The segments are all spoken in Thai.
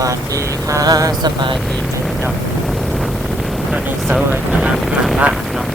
วัสดีค่ะสบายดีจังเนาะตอนนี้เซอร์กำลังมาบ้านเนาะ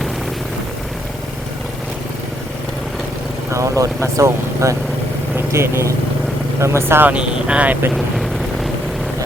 เอารถมาส่งเพิ่นพื้นที่นี้เมื่อเช้านี้อ้ายเป็น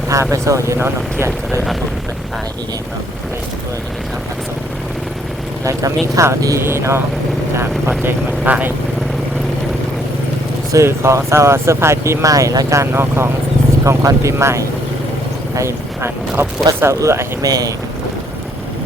พาไปส่งอยู่เนาะน้องเทียนก็เลยเอารถเป็นไปเองเนาะเลยช่วยเลยครับมาส่งแล้วก็มีข่าวดีเนาะจากโปรเจกต์มันไปซื้อของสาวเสื้อผ้าปีใหม่และการเนาะของของขวัญปีใหม่ ให้อันครอบครัวสาเอื้อให้แม่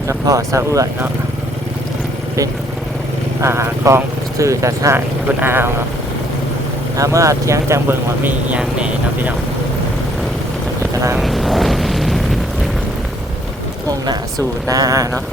กับพ่อสาเอื้อเนาะเป็นอ่าของสื่อจากทางคุณอาวเนาะถ้าเมื่อเที่ยงจังเบิงว่ามีอย่างแหน่เนาะพี่น้องกำลังมุ่งหน้าสู่หน้าเนาะ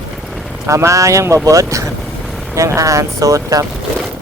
อามายังบ่เบิดยังอ่านโซดกับ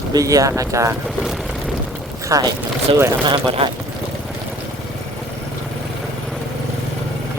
เบียร์แล้วก็ไข่สวยมากกว่าได้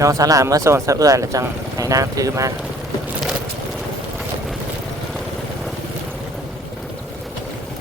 น้องสลามเมื่อโซนสะเอื้อยแล้วจังให้นางถือมา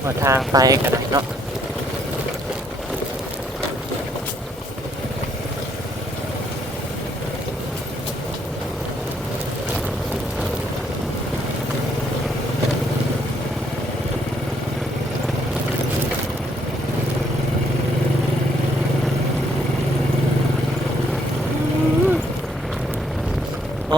หมดทางไปกันเนาะ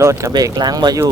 รถกับเบรกล้างมาอยู่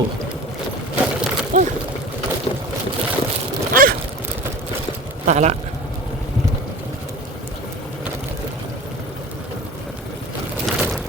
อะตายละ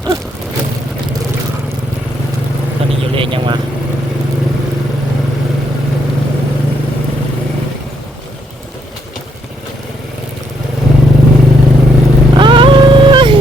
อะตอนนี้อยู่เลนยังวะ อ้าย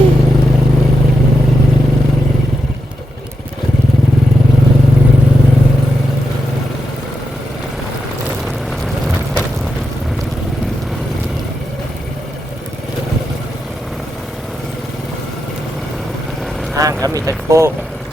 ทางก็มีแต่โค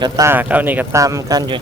กระตาเก้านี่กระตามกันอยู่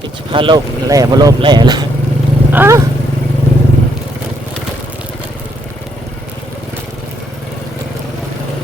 พิชพาโลกแหล่บ่โลบแหล่เลยอ้า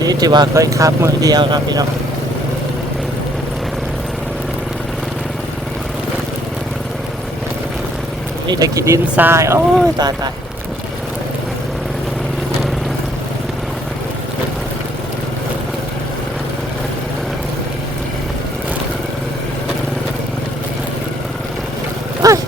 ดีที่ว่าเคยขับมือเดียวนะพี่น้องนี่ตะกี้ดินทราย โอ้ยตายตายเอ้ย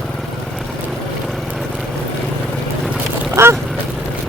อะ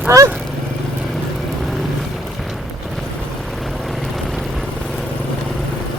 อะ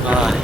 โอ้ย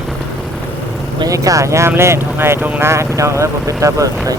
บรรยากาศยามเล่นตรงไงตรงหน้าพี่น้องเอ้ยผมเป็นตาเบิกเลย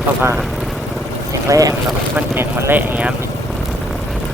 เพราะว่าแข็งแรงเนาะมันแข็งมันแรงอย่างเงี้ย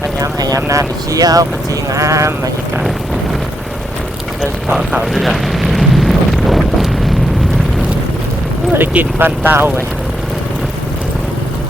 าย้ำให้ย้ำนานเชี่ยวมันจีงามบรรยากาศโดยเฉพาะเขาเรือได้กินฟันเตาไว้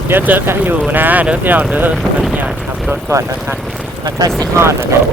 เดี๋ยวเจอกันอยู่นะเดี๋ยวพี่น้องเด้อขออนุญาตขับรถก่อนนะคะมันใกล้สิฮอดแล้วเนี่ย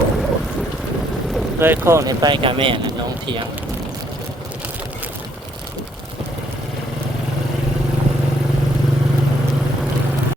เลยโค้งในไปกับแม่น้องเทียง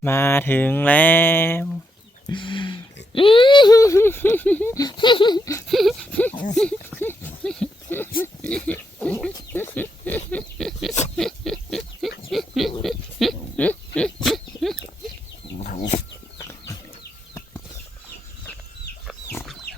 มาถึงแล้ว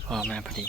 พอมาพอดี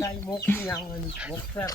ใช้มกนี่ยังเงินมกแซ่บ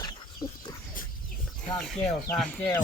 ข้ามแก้วข้ามแก้ว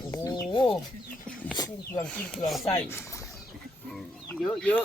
โอ้โหกินเครื่องกินเครื่องใส่เยอะเยอะ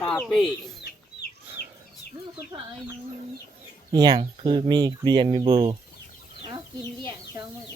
ตาเป้คุณพ่อเอ้ยหนูอหย่างคือมีเบียร์มีเบอร์เอากินเลี้ยงสองมือ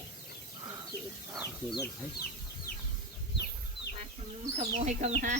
มาหนูขโมยเข้ามา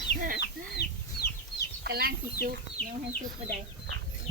กำลังสิซุกยังให้ซุกบ่ได้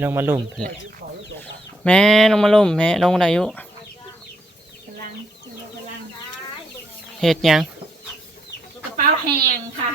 ลงมาลุ่มไปเลยแม่ลงมาลุ่มแม่ลงมาได้อยุ กำลังกำลัง เฮ็ดหยังกระเป๋าแห้งค่ะ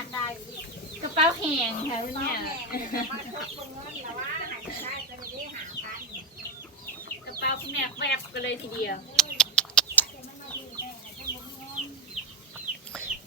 กระเป๋าแห้งค่ะเนี่ยกระเป๋าแม่แวบกันเลยทีเดียว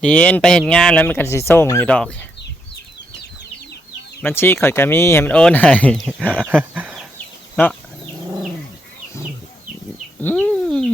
เดียนไปเห็นงานแล้วมันกันสิส่งอยู่ดอกบัญชีข่อยก็มีให้มันโอนให้เนาะอืม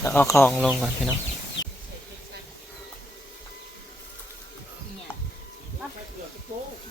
แล้ว เอาของลงก่อนพี่น้อง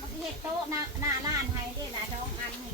มันเฮ็ดโต๊ะหน้าหน้าร้านให้ได้นะสองอันนี่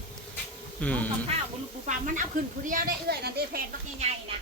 อืมกับข้าวบุญปูฟามันเอาขึ้นผู้เดียวได้เอื้อยนั่นได้แพนบักใหญ่ๆนะ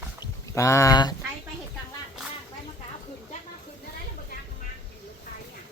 ปลาใครไปเฮ็ดกลางร้านกลางร้านไปมันก็เอาขึ้นจักมาขึ้นอะไรแล้วบ่จักมาเป็นลูกชายเนี่ย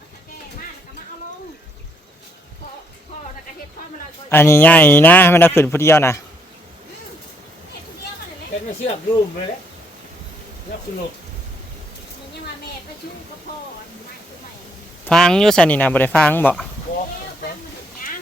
มันก็แก้มาแล้วก็มาเอาลงพอพอแล้วก็เฮ็ดพอมันเราก็อันนี้ใหญ่นะไม่ได้ขึ้นผู้เดียวนะ เฮ็ดผู้เดียวมัน เลยเป็นมาเชือกรูมเลยแหละเชือกสนุกมันยังว่าแม่ไปชู้กับพ่อมาคือใหม่ฟังอยู่สันนี่นะบ่ได้ฟังบ่บอกเอ้วตามมันเฮ็ดหยัง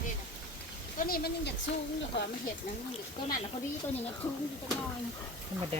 เด้นะตัวนี้มันยังอยากสูงอยู่กว่ามันเฮ็ดนั่นตัวนั้นน่ะพอดีตัวนี้ยังสูงอยู่จักหน่อย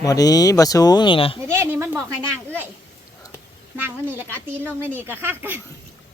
บ่ดีบ่สูงนี่นะเด้นี่มันบอกให้นางเอื้อยนางนั่นนี่แล้วก็เอาตีนลงในนี่ก็คักกัน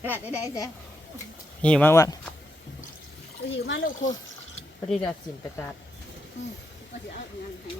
ได้ได้เสียหิวมากวะเอาหิวมาลูกคุณปริดาสินไปตัด ก็จะเอางานให้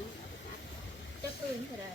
จะปืนก็ได้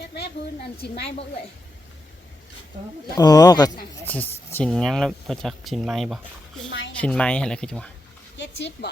จักแร้พื้นอันชิ้นไม้บ่เอื้อยโอ้ก็สิสินยังแล้วบ่จักสินไม้บ่ชิ้นไม้สินไม้อะไรคือจังหวะเจ็ดชิปบ่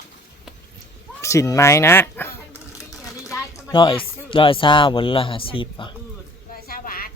สินไม้นะร้อยร้อยเศร้าบนร้อยห้าสิบอะร้อยชาวบาท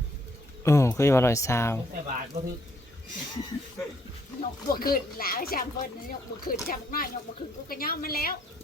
เออคือว่าร้อยเศร้าแต่บาทก็คือยกบ่ขึ้นหลายชามเพิ่นยกบ่ขึ้นชามน้อยยกบ่ขึ้นกูก็ย่อมมันแล้วเพราะมัน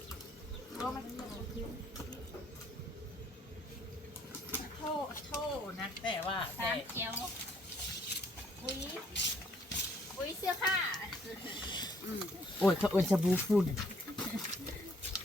โทษโทษนะแต่ว่าสามเขียวปุ้ยปุ้ยเสื้อผ้าอืมโอ้ยเขาเอินชาบูฝุ่น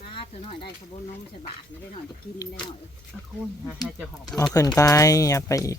มาเธอหน่อยได้ขบวนนมใส่บาทได้หน่อยจะกินได้หน่อยอะคุณให้เจ้าของเอาขึ้นไปอย่าไปอีก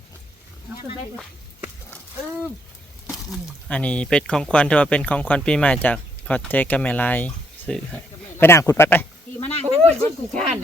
เอาขึ้นไปอันนี้เป็นของขวัญถือว่าเป็นของขวัญปีใหม่จากพอเจกับแม่ลายซื้อให้ไปด่างขุดไปไป มานั่งโอ้กันยเพิ่นกูข้าน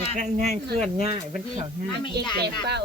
ง่ายเคลื่อนง่ายมันเข่าง่ายไม่เจ็ดได้แปดนะเป้า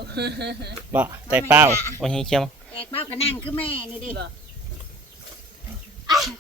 บ่แต่เป้าโอ้ยเขี้ยวแอกเป้าก็นั่งคือแม่นี่ดิ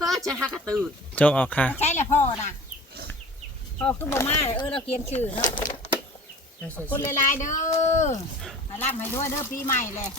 ก็จะฮักกระตือจงออกค่ะใช่แหละพ่อนะพ่อคือบ่มาเลยเออเราเขียนชื่อเนาะคนหลายๆเด้อมารับให้ด้วยเด้อปีใหม่เลย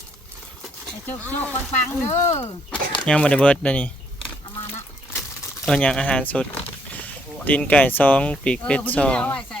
ให้โชคโชคคนฟังเด้อยังบ่ได้เบิดเด้อนี่เอามานะเอันยังอาหารสดตีนไก่ซองปีกเออเป็ดพอซดีองเอาไว้ใส่อันนั้นนะ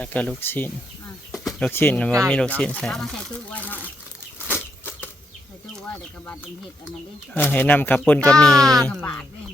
แล้วก็ลูกชิ้นอ่าลูกชิ้นมันมีลูกชิ้นใส่เอามาใส่ตู้ไว้หน่อยใส่ตู้ไว้เดี๋ยวกระบาดเป็นเห็ดอันนั้นดิเออเห็ดนำขับปุ้นก็มีกระบาดนี่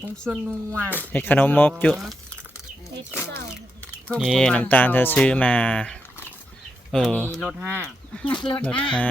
ผงชวนนัวเห็ดขนมมกอยู่เจ็ดเก้านี่น้ำตาลเธอซื้อมา เออันอนี้รถห้างรถรสห้า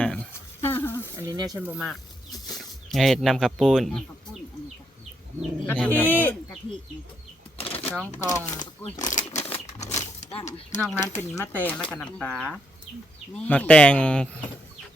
ห้าอันนี้เนี่ยฉันบ่มากเห็ดนำขับปุ้นน้ำข้าวปุ้นอันนี้ก็กะทิกะทินี่สองกล่องข้าวปุ้น ตั้งนอกนั้นเป็นมะแตงและกับน้ำปลานี่มาแตง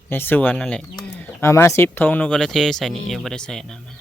ในสวนนั่นแหละ นี่เอามาซิปทงนูกระเทใส่นี่เองไม่ได้ใส่น้ำมา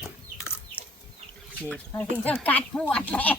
เจ็บถึงจะกัดหัวแหละ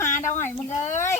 มาดอยมึงเอ้ย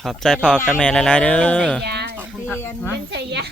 ขอบใจพ่อกับแม่หลายๆเด้เป็นอใส่ยาเรียนเป็นใส่ยา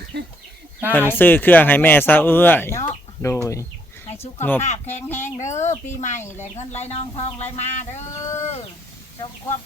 เพิ่นซื้อเครื่องให้แม่เศร้าเอื้อยเนาะโดย ให้สุขงบภาพแข็งแรงเด้อปีใหม่แหล่เงินไหลนองทองไหลมาเด้อจงความ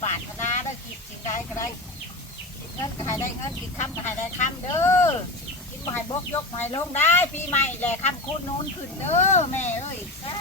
ปรารถนาเด้อกิจสิ่งใดก็ได้กินเงินก็ให้ได้เงินกินคำก็ให้ได้คำเด้อกินบ่ให้บกยกบ่ให้ลงได้ปีใหม่แหล่คำคูณนูนขึ้นเด้อแม่เอ้ยสา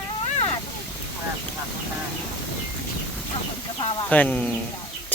ธุขอบคุณเจ้าภาวะเพิ่น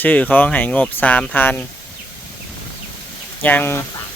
ชื่อของให้งบสามพันยัง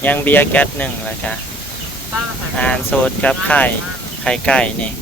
ยังเบียร์แก๊สหนึ่งแล้วจ้ะป้าอาหารสดกับไข่ไข่ไก่นี่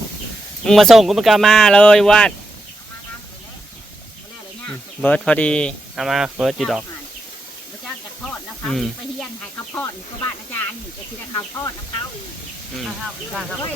มึงมาส่งกูไม่กล้ามาเลยวัด เบิร์ดพอดีเอามาเบิร์ดดีดอกพระเจ้าจะทอดนะครัอืมไปเฮียนให้ข้าวพอดนี่ก็บ้านอาจารย์นี่จะกินข้าวพอดนะเขาอีกอืมข้าวเฮ้ย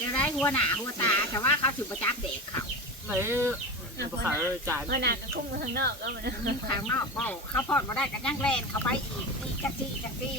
จะได้หัวหน้าหัวตาแต่ว่าเขาถือประจับเด็กเขาไม่บ่ขายจ่ายเมื่อนานก็คุ้มข้างนอกแล้วมันข้างนอกบอกข้าวพอดมาได้กันย่างแลนเขาไปอีกนี่จักจี้จักจี้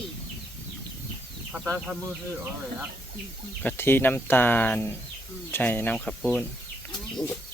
ขับไปทำมือถือเอาเลยครับกะทิน้ำตาลอืมใส่น้ำขับปุ้นอันนี้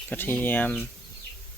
กระเทียม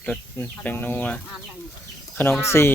รสแป้งนัวอันนั้นขนมสี่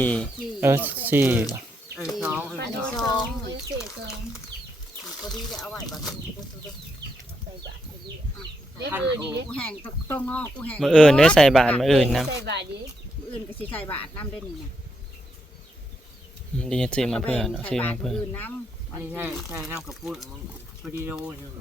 เออสี่บ่เออสองเออัอนสนี้องซองเว้ยเศษซองพอดีจะเอาไว้บ่ใส่บาทดีเรียกอื่นดีกูแห้งตัวงอกูแห้งมืออื่นได้ใส่บาทมืออื่นนะใส่บาทดีมื้ออื่นก็สิใส่บาทน้ำได้นี่นะอืมดีซื้อมาเพื่อเนาะซื้อมาเพื่อ ใส่บาตรน้ำอันนี้ใช่ใช่น้ำกระปุ้นมึงพอดีโลหนึง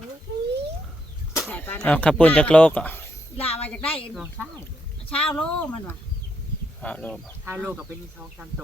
ใส่ปลาเอาขับปูนจากโลกอะ ลามาจากได้ลองใช่เช้าโลมันว่ะเอาโลกถ้าโลกับเป็นสองสามโต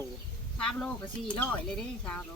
เช้าโลก็สี่ร้อยเลยเด้เช้าโล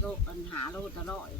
โลปัญหาโลตะร้อย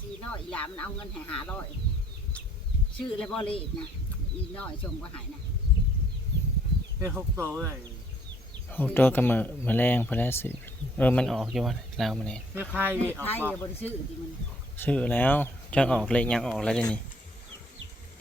สี่ร้อยอีหลามันเอาเงินให้หาร้อยชื่อเลยบ่เลขนะอีน้อยส่งก็หายนะเป็นหกโตเลยหกตัวกับมือมือแรงพอแล้วซื้อเออมันออกอยู่วะลาวมันเองไม่ค่ายเลยออกไทยบอกบริชื่อที่มันซื้อแล้ว จังออกเลยยังออกแล้วเดี๋ยวนี้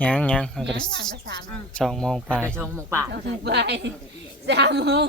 ยังยังมันก็ยังอันก็สามอะช่องมองไป กระชงหมกป่าเอาถึงไปสามโมง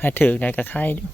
ให้ถือในกระไข่ดู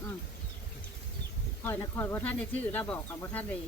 คอยนะคอยบ่ท่านได้ชื่อเราบอกกับบ่ท่านได้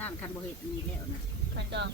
นั่นคันบ่เฮ็ดมีแล้วนะคนจอง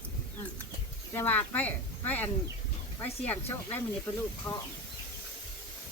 แต่ว่าไปไปอันไปเสี่ยงโชคได้มันนี่เป็นลูกของ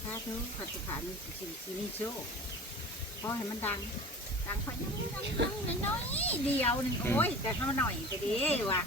ถ้าทุกขัดสุขามีสิ่งที่มีโชคเพราะให้มันดัง ดังพอยังดังดังน้อยๆเดียวหนึงโอ้ยแต่เขาหน่อยก็ดีว่ะ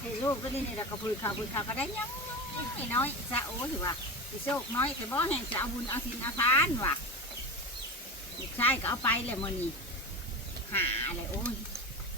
ให้ลูกก็นี่นี่เราก็พูดข่าวพูดข่าวก็ได้ยังน้อยๆจะโอ้ยว่ะสิโชคน้อยแต่บ่แห่งจะเอาบุญเอาสินเอาทานว่ะลูกชายก็เอาไปเลยมื้อนี้หาเลยโอ้ย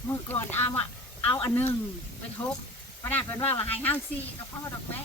เมื่อก่อนเอามาเอาอันหนึ่งเป็นหกปนาเป็นว่าว่าให้ห้าวซีก็พ่อดอกแม่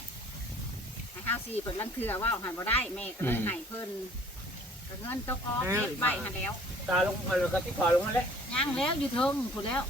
ให้ห้าวซีเพิ่นลังเถือว่าหันบ่ได้แม่ก็เลยให้เพิ่นก็ เงินตกออกเก็บไว้หันแล้วตาลงมาเลยกับที่คอลงมาแล้วย่างแล้วอยู่เทิงผู้นแล้ว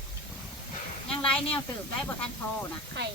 ย่างไรแนวเติบได้บ่ทันพอนะไข่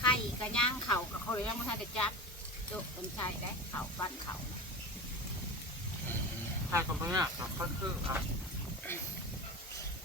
ไข่ก็ย่างเข่ากับเขาเลยยังบ่ทันได้จับโตะเป็นชายได้เข่าปั้นเข่านะทายของพนักงานก็คืออะ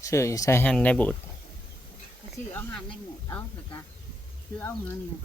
ซื้อใส่หันในบุตรก็ชื่อเอาหันในหมูเอาแล้วก็คือเอาเงินน่ะ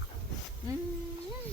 อื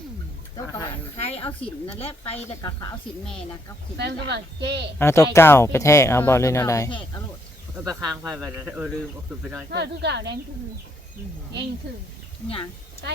มโตะก็ใครเอาสินนั่นแหละไปแล้วก็เขาเอาสินแม่นะกับสินแม่ก็บอกเจ๊เอาตัวเก่าไปแทกเอาบอลเลยนะใดแทกเอาโลดเออไปค้างไฟไปแล้วเออลืมเอาขึ้นไปหน่อยเออทุกเก่าแดงคือแดงคือหยังไก่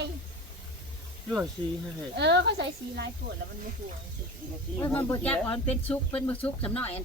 ด้วยซีให้เออเขาใส่สีลายปวดแล้วมันไม่ปวดสิเออมันบดจักอ่อนเป็นชุกเป็นบชุกสำหน่อยอัน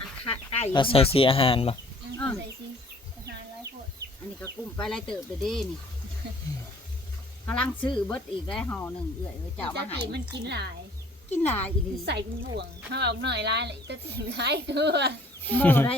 อันค่ะไก่เอาใส่สีอาหารบ่เขาใส่สีอาหารลายปวดอันนี้ก็กุ้มไปไล่เติบเด้อเด้นี่ กำลังซื้อเบิดอีกได้ห่อหนึ่งเอื่อยไว้เจ้าจะมาใหาตียมันกินหลาย กินหลายอีหลีใส่เป็นบ่วงถ้าเอาหน่อยลายเลยจะตีลายตัวโมได้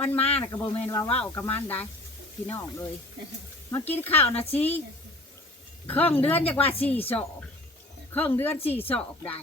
มันมาน่ะก็บ่แม่นว่าเว้ากับมันได้พี่น้องเลยมากินข้าวนะสิเครื่องเดือนจักว่าสี่ศอกเครื่องเดือนสี่ศอกได้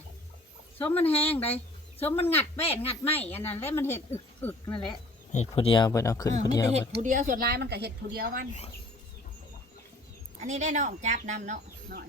สมมันแห้งได้สมมันงัดแป้นงัดไม้อันนั้น แล้วมันเห็ดอึกอึกนั่นแหละเห็ดผู้เดียวเบิดเอาขึ้นเออผู้มันเดียวจะเห็เบิดดผู้เดียวส่วนลายมันก็เห็ดผู้เดียวมัน อันนี้ได้น้องจับนำเนาะหน่อย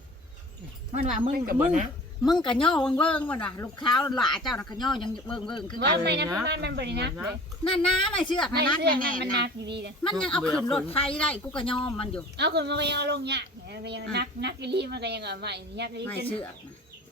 มันว่ามึงกับมึมึงงนะมึงกะย่อเวิงเวิงมันว่ะลูกค้าวหล่าเจ้าน่ะกะย่อยังเวิงเวิงคือว่ากันไม่นะมันมันบริณักเลยนั่นนะไม่เชือกไม่นะนักเสื้อแน่มันๆนันะกดีๆเลยมันยังเอาขึ้นรถไฟได้กูกะย่อมันอยู่ เอาคนมาไปเอาลงเนี่ยไปยังนักนักดีมันก็ยังเอาใหม่ยักดีไม่จนเชือก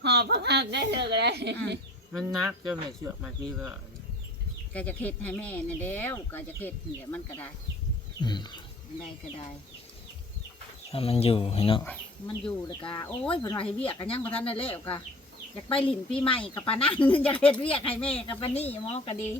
หอบพักได้เธอก็ได้อืมมันนักจะไม่เชื่อมาพี่ว่าก็จะเข็ดให้แม่นี่แล้วก็จะเข็ดนี่แหละมันก็ได้อืมมันได้ก็ได้ ถ้ามันอยู่ให้เนาะมันอยู่แล้วก็โอ้ยเพิ่นว่าให้เวียกกันยังบ่ทันได้แล้วก็อยากไปหลินปีใหม่กับปานั่นอยากเฮ็ดเวียกให้แม่กับปานี่หมอก็ดี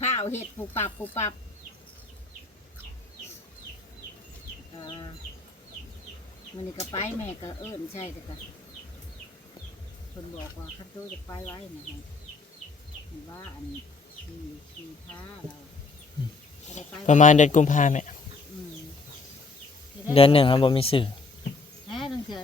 ข้าวเห็ดปูปับปูปับเอ่อมันนี่ก็ไปแม่ก็เอิ้นใช่แต่ก็คนบอกว่าคันโตจะไปไว้นะฮะเห็นว่าอันขี่ขี่ท้าเราก็ได้ไปไว้ประมาณเดือนกุมภาพันธ์แม่อืม เดือนหนึ่งครับบ่มีสื่อแหน่ตั้งแต่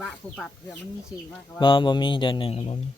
บะปูปับเผื่อมันมีชื่อมากกบ่ว่าบ่มีเดือนหนึ่งบ่มี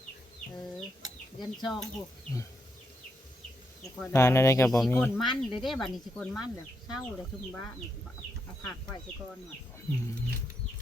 เออเดือนชองผูอืมแต่คนบ้านอะไรก็บ่มี สิคนมันเลยเด้บัดนี้สิคนมันเลยเช่าเลยทุ่มบ้านเอาผักไว้สิก่อนว่ะอืม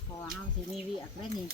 พอเฮาสิมีเวียกได้นี่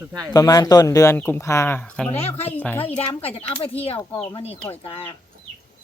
สุดท้ายประมาณต้นเดือนกุมภาคันพอแล้วใครไปใครอีดำก็จะเอาไปเที่ยวก่อมานี่ข่อยกา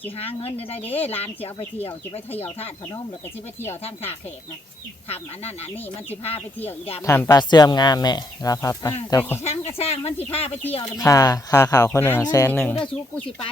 สิหาเงินได้เด้ร้านสิเอาไปเที่ยวสิไปเที่ยวท่าตุพนมแล้วก็สิไปเที่ยวท่ามท่าแขกนะทำอันนั้นอันนี้มันสิพาไปเที่ยวอีดำทำปลาเสื่อมงามแม่รับพาไปอ่าแต่แต่คนช่างก็ช่างมันสิพาไปเที่ยวแล้วแม่ค่าค่าข่าวคนหนึ่งอะแสนหนึ่งกูได้ชูกูสิไป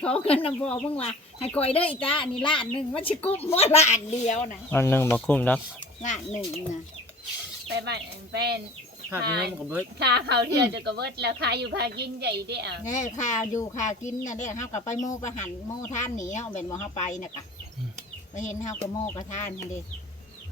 เขาเงินนำบอกมึงว่าให้ก่อยเด้ออีตาอันนี้ล้านหนึ่งมันสิกุ้มว่าล้านเดียวนะวันหนึ่งบ่คุ้มดอกล้านหนึ่งนะไปบ้านเป็น ข้าวพี่น้องกับเบิร์ดค่าเขาเที่ยวจะกระเบิดแล้วค่าอยู่ค่ากินใหญ่ได้อะแน่ข่าวอยู่ข่าวกินนะเด้เฮากับไปโมกระหันโมท่านหนีเฮาเป็นโมเฮาไปนะกะไปเห็นเฮากับโมกระท่านนั่นเด้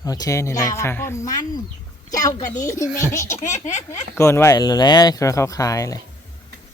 โอเคนี่อแหย่าละว่าค่ะคนมัน เจ้าก็ดีแม่ โกนไว้แล้วแหล้วคือเขาขายเลย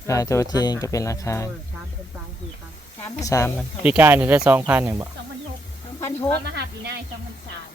ขายตัวจริงก็เป็นราคาสามเป็นสามสี่พันสามพันสามพันพี่กายเนี่ยได้สองพันหนึ่งบอกสองพันหกสองพันหเขากมาหาปีหน้าสองพันสาม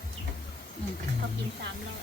เขากินสามร้อยอั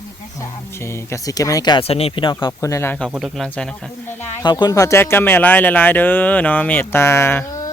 นนี้ก็สามโอเคกสิเก็บบรรยากาศสนี้พี่น้องขอบคุณในไลน์ขอบคุณทุกกำลังใจขนะอบคะคุณหลายๆขอบคุณพ่อแจ็คกับแม่ไลน์หลายๆเด้อเนาะเมตตา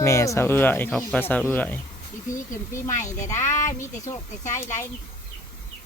แม่เสาเอื้อยขอบคุณเสาเอื้อยปีที่ขึ้นปีใหม่ได้ได้ มีแต่โชคแต่ใช้ไร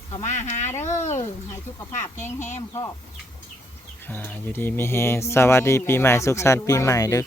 เข้ามาหาเด้อให้สุขภาพแข็งแรงพ่ออ่าอยู่ดีมีแฮงสวัสดีปีใหม่สุขสันต์ปีใหม่เด้อ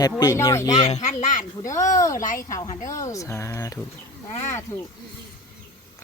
Happy ถือหวย New ร้อย Year ล้านพันล้านผู้เด้อไรเข่าหาเด้อสาธุสาถูก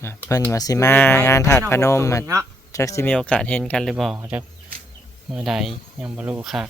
อะเพิ่นว่าสิมางานถาดพนมมาเนาะจักสิมีโอกาสเห็นกันหรือบ่จักเมื่อใดยังบ่รู้ค่ะ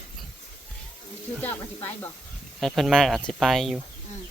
ชื่อเจ้าปฏิไปบอกให้เพิ่นมาอาจสิไปอยู่อืม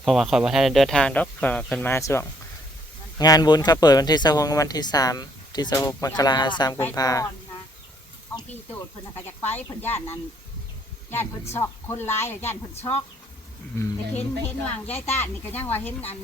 เพราะว่าข่อยบ่ทันได้เดินทางดอกเพราะว่าเพิ่นมาช่วง งานบุญเขาเปิดวันที่26กับวันที่3ที่26มกราคม3กุมภาไปก่อนนะห้องพี่โตดเพิ่นน่ะก็อยากไปเพิ่นย่านนั้นย่านเพิ่นช็อกคนร้ายย่านเพิ่นช็อก อืม แต่เห็นเห็นวางยายต้านนี่ก็ยังว่าเห็นอัน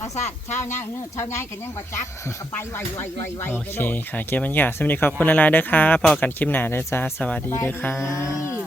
ปราสาทชาวย่างเนื้อชาวย่ายก็ยังว่าจักก็ไปไวไวไวไวโอไปเคโลด ค่ะเก็บบรรยากาศสวัสดีขอบคุณหลายๆเด้อค่ะพอกันคลิปหน้าเด้อจ้าสวัสดีเด้อค่ะสบายดี